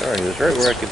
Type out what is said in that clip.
Sorry, he was right where I could